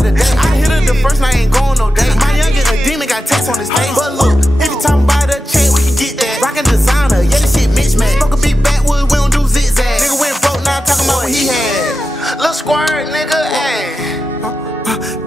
day. I hit her the first night, ain't going no day. My youngin' a demon got text on his face. But look, if you talking about a check, we can get that. Rockin' designer, yeah, this shit mismatch. Fuck a big backwood, we don't do zigzag. Nigga went broke, now talking about what he had. Lil Squirk, nigga, ayy.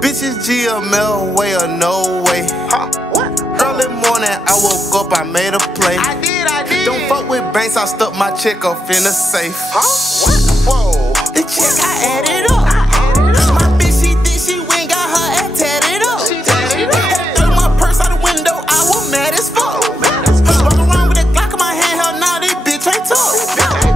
Bitches GMF way or no way. Huh? What? Early morning, I woke up, I made a play. I did, I did. Don't fuck with banks, I stuck my check off in the safe. Huh? What? Whoa. The check,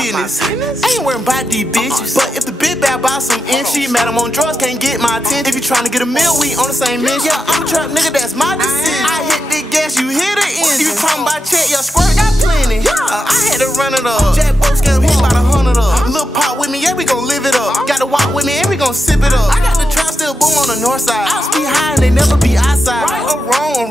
business. I ain't worrying about these bitches. But if the bitch bad about some inch, she mad I'm on drugs, can't get my attention. If you tryna get a meal, we on the same mission. Yeah, I'm a trap nigga, that's my decision. I hit the gas, you hit the engine. You talking about check, your Squirk got plenty. Yeah, uh, I had to run it up. Uh. Jack Boat scam, he about a hundred up. Uh-huh. Little pop with me, yeah, we gon' live it up. Uh-huh. Got to walk with me, and we gon' sip it up. Uh-huh. I got the trap still boom on the north side. I be high and they never be outside. Right or wrong, I'm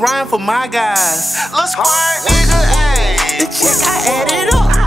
riding for my guys. Lil' Squirk, nigga, ayy. The check, I added up.